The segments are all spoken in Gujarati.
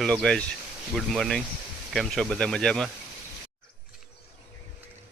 હેલો ગાઈઝ ગુડ મોર્નિંગ કેમ છો બધા મજામાં?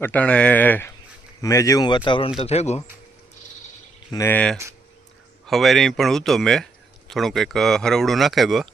અટાણે મેં જેવું વાતાવરણ તો થઈ ગયું. ને હવારે પણ ઉતો મેં. થોડુંક એક હરવડું નાખે ગયો.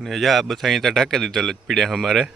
ને જા, બધા અહીં ત્યાં ઢાંકી દીધેલ જ પીડ્યા અમારે.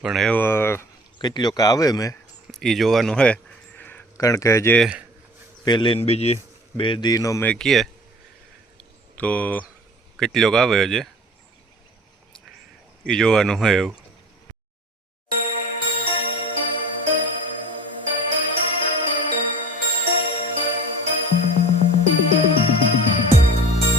પણ એવો કેટલોક આવે મેં એ જોવાનું હે. કારણ કે જે પહેલી ને બીજી બે દીનો મેં કીએ તો કેટલોક આવે છે એ જોવાનું હોય એવું.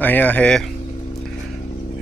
અહીંયા હે,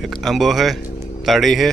એક આંબો હે, તાળી હે,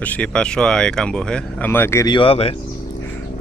પછી પાછો આ એક આંબો હે, આમાં કેરીઓ આવે.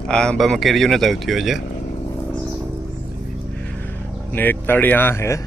આ આંબામાં કેરીઓ નથી આવતી હોય છે ને એક તાળી આ હે.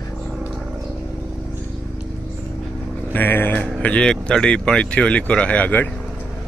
ને હજી એક તાળી પણ ઇથી ઓલી કોરા હે આગળ.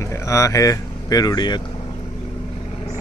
ને આ હે પેરુડી એક.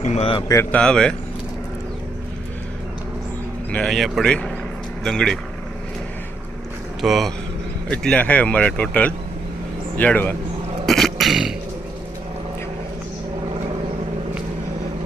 એમાં પહેરતા આવે. ને અહીંયા પડી દંગડી. તો એટલા છે અમારે ટોટલ ઝાડવા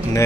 ને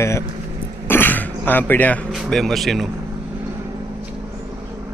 આ પડ્યા બે મશીનો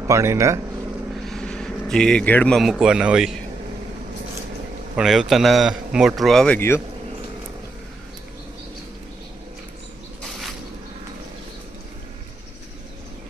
પાણીના, જે ઘેડમાં મૂકવાના હોય. પણ એવતાના મોટરો આવી ગયો.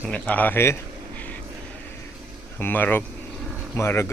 અને આ હે અમારો માર્ગ.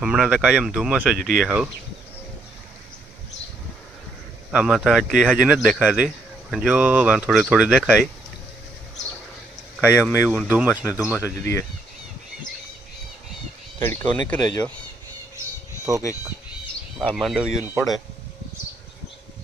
હમણાં તો કાયમ ધુમ્મસ જ રહીએ હાવ આમાં તો આટલી હાજી નથી દેખાતી, પણ જો થોડી થોડી દેખાય, કાયમ એવું ધુમ્મસ ને ધુમ્મસ જ રહીએ તડકો નીકળે જો. તો કંઈક આ માંડવ્યું પડે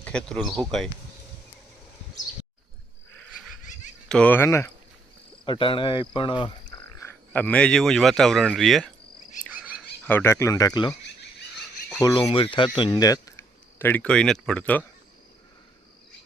ખેતરું હુકાય. તો હે ને અટાણે પણ આ મેં જેવું જ વાતાવરણ રહીએ. હાવ ઢાકલું ઢાકલું. ખુલ્લું ઉંમર થતું જ નથી તડકો નથી પડતો.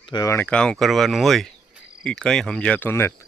તો એવાને કામ કરવાનું હોય એ કંઈ સમજાતું નથી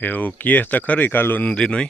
એવું કહે તો ખરી કાલુ નદીનું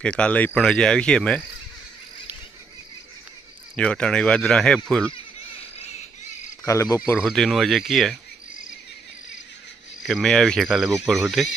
કે કાલે પણ હજી છે મેં. જો અટાણે વાદરા હે ફૂલ. કાલે બપોર સુધીનું હજી કહે, કે મેં આવી છે કાલે બપોર સુધી.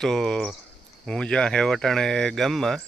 તો હું જ્યાં હેવટાણે ગામમાં,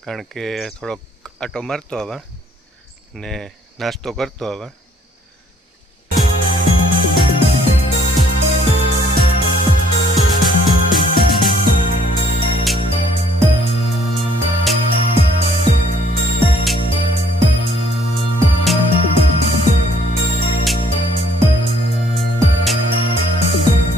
કારણ કે થોડોક આટો મારતો આવા ને નાસ્તો કરતો આવા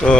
તો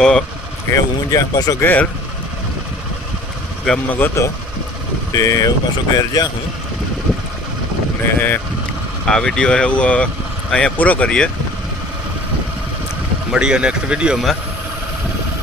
એ હું જ્યાં પાછો ઘેર ગામમાં ગયો તે એવું પાછો ઘેર જ્યાં હું. ને આ વીડિયો એવું અહીંયા પૂરો કરીએ. મળીએ નેક્સ્ટ વિડીયોમાં.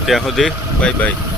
ત્યાં સુધી બાય બાય